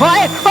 Oi!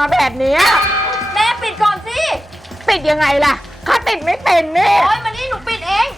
มาแบบเนี้ยแม่ปิดก่อนสิติดยังไงล่ะข้าติดไม่เป็นนี่โอ้ยมานี่หนูปิดเอง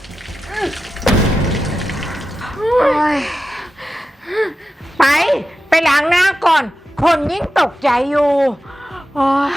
ไป ไปล้างหน้าก่อน คนยิ่งตกใจอยู่โอ้ย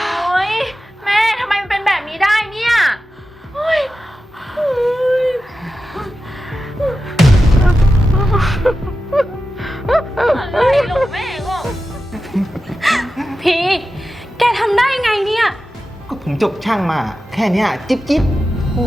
จบช่างมา แค่เนี้ยจิ๊บจิ๊บโห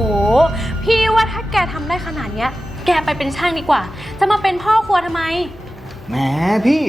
พี่ว่าถ้าแกทำได้ขนาดเนี้ย แกไปเป็นช่างดีกว่า จะมาเป็นพ่อครัวทำไม แหมพี่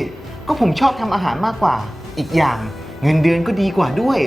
ก็ผมชอบทำอาหารมากกว่า อีกอย่างเงินเดือนก็ดีกว่าด้วย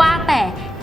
ว่าแต่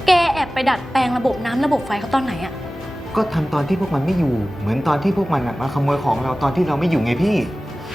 แกแอบไปดัดแปลงระบบน้ำระบบไฟเขาตอนไหนอะก็ทำตอนที่พวกมันไม่อยู่ เหมือนตอนที่พวกมันน่ะมาขโมยของเราตอนที่เราไม่อยู่ไงพี่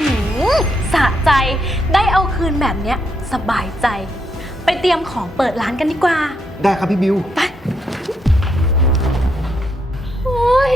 หืมสะใจได้เอาคืนแบบเนี้ยสบายใจ ไปเตรียมของเปิดร้านกันดีกว่า ได้ครับพี่บิว ไป โอ้ย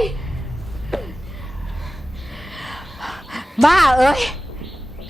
บ้าเอ้ย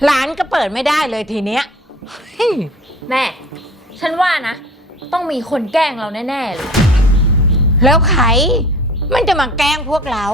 ร้านก็เปิดไม่ได้เลยทีเนี้ยเฮ้ยแม่ ฉันว่านะ ต้องมีคนแกล้งเราแน่ๆเลย แล้วใคร มันจะมาแกล้งพวกเรา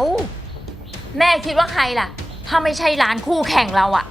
แม่คิดว่าใครล่ะ ถ้าไม่ใช่ร้านคู่แข่งเราอะ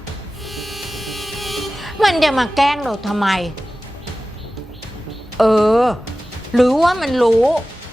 มันจะมาแกล้งเราทำไม เออ หรือว่ามันรู้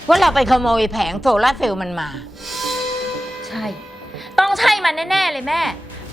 ว่าเราไปขโมยแผงโซลาร์เซลล์มันมา ใช่ ต้องใช่มันแน่ ๆ เลยแม่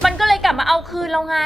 มันก็เลยกลับมาเอาคืนเราไง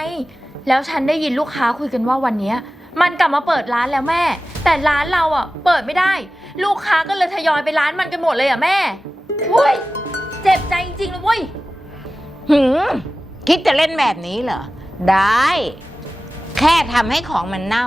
แล้วฉันได้ยินลูกค้าคุยกันว่าวันเนี้ยมันกลับมาเปิดร้านแล้วแม่ แต่ร้านเราอะ เปิดไม่ได้ ลูกค้าก็เลยทยอยไปร้านมันกันหมดเลยอะแม่เว้ยเจ็บใจจริงๆเลยเว้ย หืม คิดจะเล่นแบบนี้เหรอ ได้ แค่ทำให้ของมันเน่า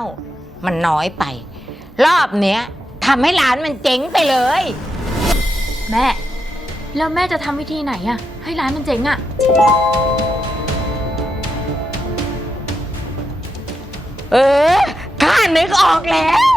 มันน้อยไป รอบเนี้ยทำให้ร้านมันเจ๊งไปเลย แม่ แล้วแม่จะทำวิธีไหนอะให้ร้านมันเจ๊งอะเออข้านึกออกแล้ว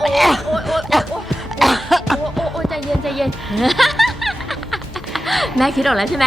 โอ้ยโอ้ยโอ้ยโอ้ยใจเย็นใจเย็น แม่คิดออกแล้วใช่ไหม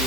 ได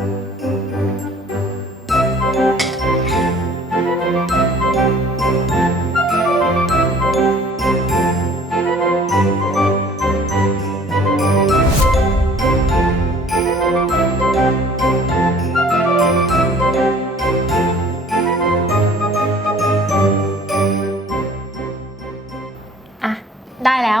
้แล้ว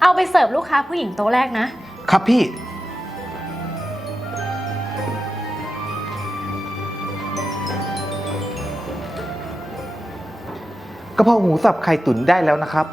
เอาไปเสิร์ฟลูกค้าผู้หญิงโต๊ะแรกนะ ครับพี่ ระเพราหมูสับไข่ตุ๋นได้แล้วนะครับ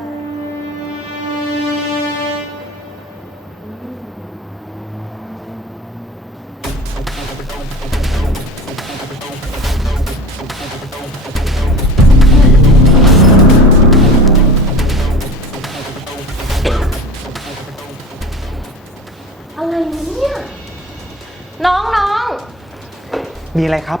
มีอะไรครับ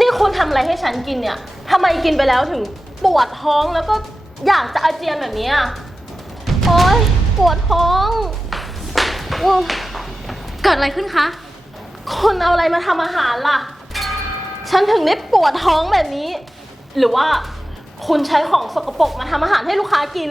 นี่คุณทำอะไรให้ฉันกินเนี่ยทำไมกินไปแล้วถึงปวดท้องแล้วก็อยากจะอาเจียนแบบเนี้ยโอ๊ยปวดท้องอืมเกิดอะไรขึ้นคะ คุณเอาอะไรมาทำอาหารล่ะ ฉันถึงได้ปวดท้องแบบนี้ หรือว่าคุณใช้ของสกปรกมาทำอาหารให้ลูกค้ากิน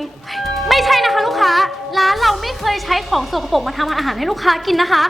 ไม่ใช่นะคะลูกค้า ร้านเราไม่เคยใช้ของสกปรกมาทำอาหารให้ลูกค้ากินนะคะ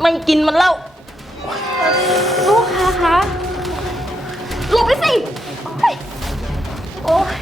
ไม่กินมันแล้วเลูกค้าคะหลบไปสิ โอ๊ย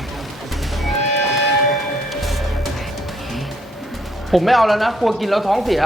ผมไม่เอาแล้วนะกลัวกินแล้วท้องเสีย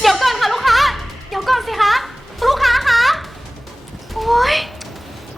เดี๋ยวก่อนค่ะลูกค้า เดี๋ยวก่อนสิคะ ลูกค้าคะ โอ๊ย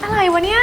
อะไรวะเนี่ย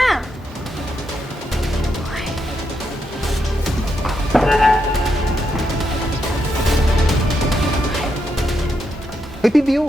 เฮ้ยพี่บิว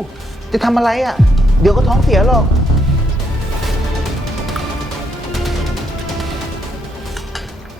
จะทำอะไรอะ่ะ เดี๋ยวก็ท้องเสียหรอก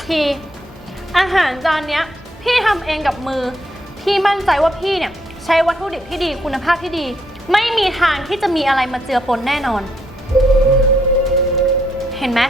พี่ อาหารจานเนี้ย พี่ทำเองกับมือ พี่มั่นใจว่าพี่เนี่ย ใช้วัตถุดิบที่ดีคุณภาพที่ดี ไม่มีทางที่จะมีอะไรมาเจือปนแน่นอน เห็นไหม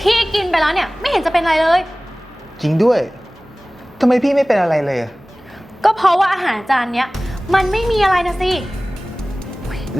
พี่กินไปแล้วเนี่ย ไม่เห็นจะเป็นอะไรเลย จริงด้วยทำไมพี่ไม่เป็นอะไรเลยอะก็เพราะว่าอาหารจานเนี้ย มันไม่มีอะไรนะสิ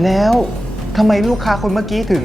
แล้วทำไมลูกค้าคนเมื่อกี้ถึง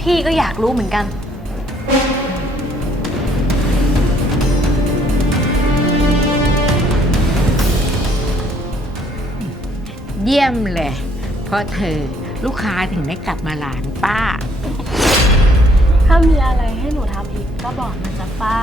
พี่ก็อยากรู้เหมือนกัน เยี่ยมเลย เพราะเธอลูกค้าถึงได้กลับมาร้านป้า ถ้ามีอะไรให้หนูทำอีกก็บอกมันจะป้า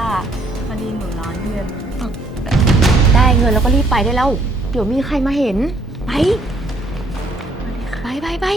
พอดีหนูร้อนเดือนได้เงินแล้วก็รีบไปได้แล้ว เดี๋ยวมีใครมาเห็น ไป ไปไปไป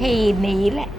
ทีนี้แหละ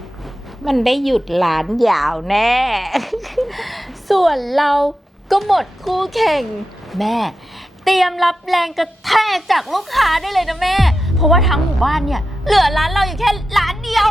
มันได้หยุดร้านยาวแน่ ส่วนเราก็หมดคู่แข่ง แม่ เตรียมรับแรงกระแทกจากลูกค้าได้เลยนะแม่ เพราะว่าทั้งหมู่บ้านเนี่ย เหลือร้านเราอยู่แค่ร้านเดียว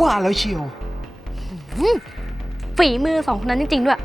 ว่าแล้วเชียว ฝีมือสองคนนั้นจริง ๆ ด้วย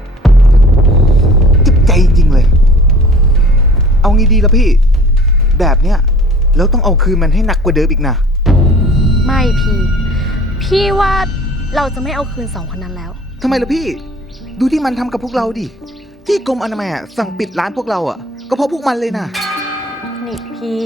จิบใจจริงเลย เอางี้ดีละพี่ แบบเนี้ยเราต้องเอาคืนมันให้หนักกว่าเดิมอีกนะ ไม่พี่ พี่ว่าเราจะไม่เอาคืนสองคนนั้นแล้ว ทำไมล่ะพี่ ดูที่มันทำกับพวกเราดิ ที่กรมอนามัยอะสั่งปิดร้านพวกเราอะ ก็เพราะพวกมันเลยนะ นี่พี่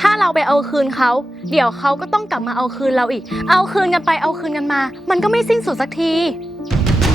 ถ้าเราไปเอาคืนเขา เดี๋ยวเขาก็ต้องกลับมาเอาคืนเราอีก เอาคืนกันไปเอาคืนกันมา มันก็ไม่สิ้นสุดสักที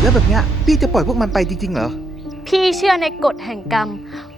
แล้วแบบเนี้ยพี่จะปล่อยพวกมันไปจริงๆเหรอ พี่เชื่อในกฎแห่งกรรม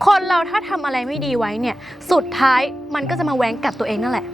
คนเราถ้าทำอะไรไม่ดีไว้เนี่ย สุดท้ายมันก็จะมาแหวงกัดตัวเองนั่นแหละ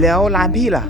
แล้วร้านพี่ล่ะ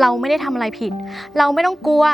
เราไม่ได้ทำอะไรผิด เราไม่ต้องกลัว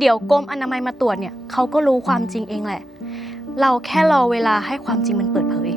เดี๋ยวกรมอนามัยมาตรวจเนี่ยเขาก็รู้ความจริงเองแหละ เราแค่รอเวลาให้ความจริงมันเปิดเผย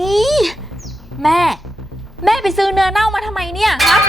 นี่ แม่ แม่ไปซื้อเนื้อเน่ามาทำไมเนี่ยครับ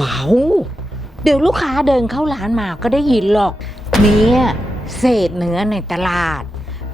ว้าวๆเดี๋ยวลูกค้าเดินเข้าร้านมาก็ได้ยินหรอก เนี่ย เศษเนื้อในตลาด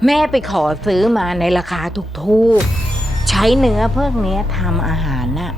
แม่ไปขอซื้อมาในราคาถูกๆ ใช้เนื้อพวกเนี้ยทำอาหารน่ะ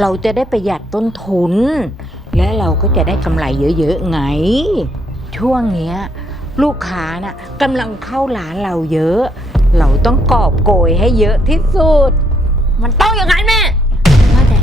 เราจะได้ประหยัดต้นทุน และเราก็จะได้กำไรเยอะๆไง ช่วงเนี้ยลูกค้าน่ะกำลังเข้าร้านเราเยอะ เราต้องกอบโกยให้เยอะที่สุด มันต้องอย่างนั้นแม่ ว่าแต่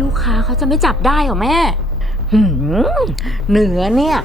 ลูกค้าเขาจะไม่จับได้เหรอแม่ หืมเนื้อเนี่ย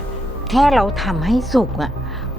แค่เราทำให้สุกอะ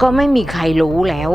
ก็ไม่มีใครรู้แล้ว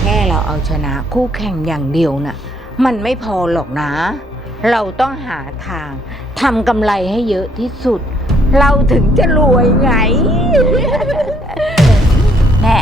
แค่เราเอาชนะคู่แข่งอย่างเดียวน่ะ มันไม่พอหรอกนะ เราต้องหาทางทำกำไรให้เยอะที่สุด เราถึงจะรวยไง แม่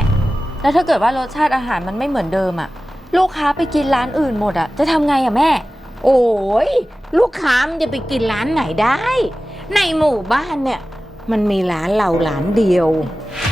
แล้วถ้าเกิดว่ารสชาติอาหารมันไม่เหมือนเดิมอะลูกค้าไปกินร้านอื่นหมดอะจะทำไงอะแม่ โอ้ยลูกค้ามันจะไปกินร้านไหนได้ ในหมู่บ้านเนี่ย มันมีร้านเราร้านเดียว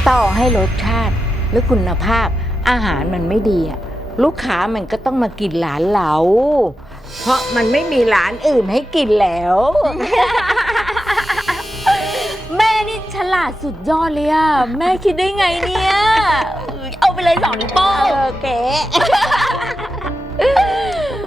ต่อให้รสชาติหรือคุณภาพอาหารมันไม่ดีอะลูกค้ามันก็ต้องมากินร้านเรา เพราะมันไม่มีร้านอื่นให้กินแล้ว แม่นี่ฉลาดสุดยอดเลยอะแม่คิดได้ไงเนี่ย เอาไปเลยสองนิ้วโป้งโอเค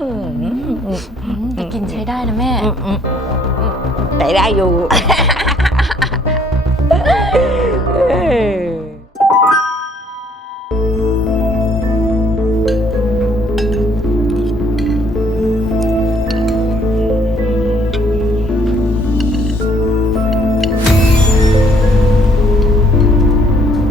อืมแต่กินใช้ได้นะแม่อืมอืมอืมแต่ได้อยู่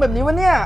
แบบนี้วะเนี่ย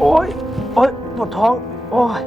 โอ๊ย โอ๊ย ปวดท้อง โอ๊ย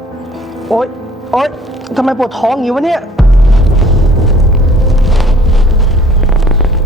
โอ๊ย โอ๊ยทำไมปวดท้องอย่างนี้วะเนี่ย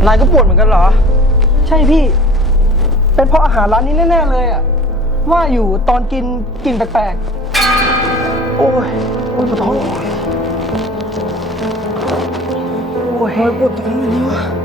นายก็ปวดเหมือนกันเหรอ ใช่พี่ เป็นเพราะอาหารร้านนี้แน่ๆเลยอะว่าอยู่ตอนกินกลิ่นแปลกๆ โอ้ยโอ้ยปวดท้อง โอ้ยปวดท้องอย่างนี้วะ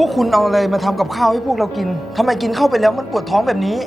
พวกคุณเอาอะไรมาทำกับข้าวให้พวกเรากินทำไมกินเข้าไปแล้วมันปวดท้องแบบนี้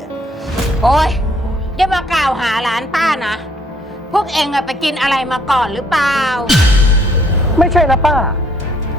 โอ้ยอย่ามากล่าวหาร้านป้านะ พวกเองอะไปกินอะไรมาก่อนหรือเปล่า ไม่ใช่นะป้า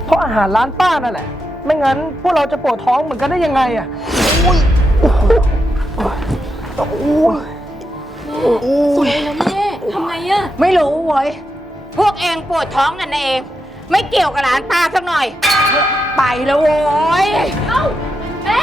เพราะอาหารร้านป้านั่นแหละ ไม่งั้นพวกเราจะปวดท้องเหมือนกันได้ยังไงอะโอ้ยโอ้โหโอ้ยโอ้ยแล้วแม่ทำไงอะไม่รู้เว้ย พวกเองปวดท้องกันเอง ไม่เกี่ยวกับร้านป้าสักหน่อย ไปแล้วโว้ย เอ้าแม่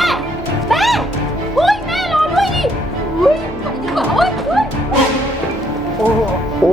แม่เฮ้ยแม่รอด้วยดิเฮ้ยไปดีกว่าเฮ้ยเฮ้ยโอ้โอ้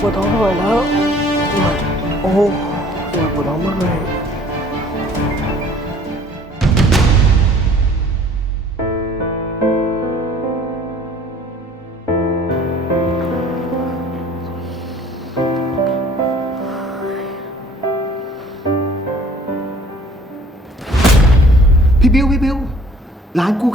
ปวดท้องหน่อยแล้ว โอ้โหปวดท้องมากเลย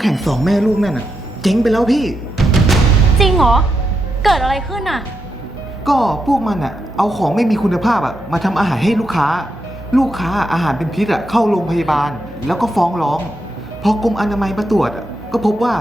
ข่งสองแม่ลูกนั่นน่ะ เจ๊งไปแล้วพี่ จริงเหรอ เกิดอะไรขึ้นอะ ก็พวกมันอะ เอาของไม่มีคุณภาพอะ มาทำอาหารให้ลูกค้า ลูกค้าอาหารเป็นพิษอะเข้าโรงพยาบาล แล้วก็ฟ้องร้อง พอกรมอนามัยมาตรวจอะก็พบว่า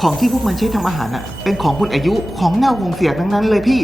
ของที่พวกมันใช้ทำอาหารอะ เป็นของคนอายุของเน่าของเสียทั้งนั้นเลยพี่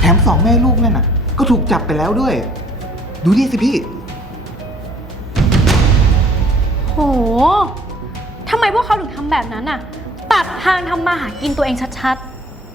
แถมสองแม่ลูกนั่นอะ ก็ถูกจับไปแล้วด้วย ดูนี่สิพี่ โหทำไมพวกเขาถึงทำแบบนั้นอะ ตัดทางทำมาหากินตัวเองชัด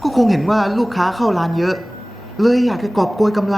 ก็คงเห็นว่าลูกค้าเข้าร้านเยอะ เลยอยากจะกอบโกยกำไร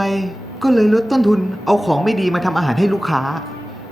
ก็เลยลดต้นทุนเอาของไม่ดีมาทำอาหารให้ลูกค้า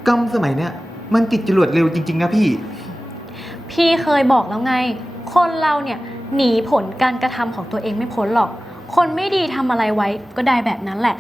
กรรมสมัยเนี้ยมันติดจรวดเร็วจริง ๆ นะพี่ ๆ พี่เคยบอกแล้วไง คนเราเนี่ยหนีผลการกระทำของตัวเองไม่พ้นหรอก คนไม่ดีทำอะไรไว้ก็ได้แบบนั้นแหละ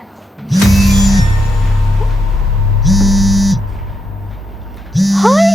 เฮ้ย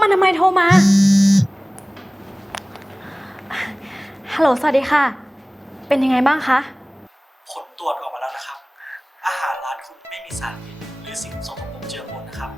กรมอนามัยโทรมา ฮัลโหล สวัสดีค่ะ เป็นยังไงบ้างคะ ผลตรวจออกมาแล้วนะครับ อาหารร้านคุณไม่มีสารพิษหรือสิ่งสกปรกเจือปนนะครับ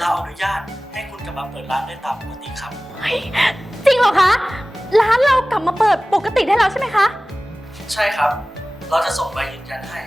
เราอนุญาตให้คุณกลับมาเปิดร้านได้ตามปกติครับจริงเหรอคะ ร้านเรากลับมาเปิดปกติได้แล้วใช่ไหมคะ ใช่ครับ เราจะส่งใบยืนยันให้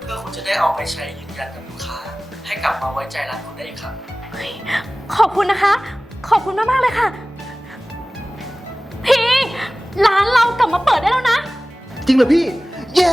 เพื่อคุณจะได้เอาไปใช้ยืนยันกับลูกค้า ให้กลับมาไว้ใจร้านคุณได้อีกครับ ขอบคุณนะคะ ขอบคุณมาก ๆ เลยค่ะ พี่ ร้านเรากลับมาเปิดได้แล้วนะ จริงเหรอพี่ เย้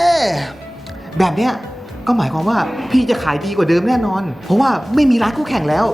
แบบเนี้ยก็หมายความว่าพี่จะขายดีกว่าเดิมแน่นอน เพราะว่าไม่มีร้านคู่แข่งแล้ว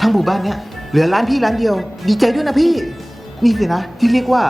ทั้งหมู่บ้านเนี้ยเหลือร้านพี่ร้านเดียว ดีใจด้วยนะพี่ นี่สินะที่เรียกว่า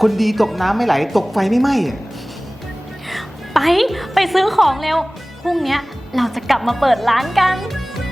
คนดีตกน้ำไม่ไหล ตกไฟไม่ไหม้อะไป ไปซื้อของเร็ว พรุ่งเนี้ยเราจะกลับมาเปิดร้านกัน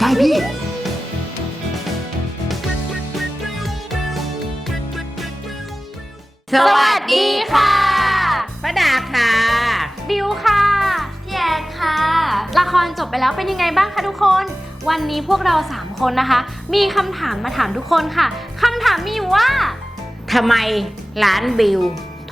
ได้พี่ สวัสดีค่ะป้าดาค่ะ บิวค่ะ พี่แอนค่ะ ละครจบไปแล้วเป็นยังไงบ้างคะทุกคน วันนี้พวกเรา 3 คนนะคะ มีคำถามมาถามทุกคนค่ะคำถามมีอยู่ว่า ทำไมร้านบิว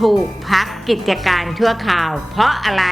ถูกพักกิจการชั่วคราว เพราะอะไร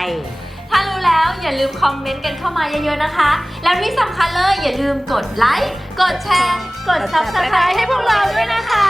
ถ้ารู้แล้วอย่าลืมคอมเมนต์กันเข้ามาเยอะๆนะคะ แล้วที่สำคัญเลยอย่าลืมกดไลค์ กดแชร์ กด subscribe ให้พวกเราด้วยนะคะ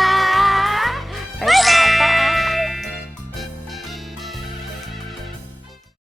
บ๊ายบายค่ะ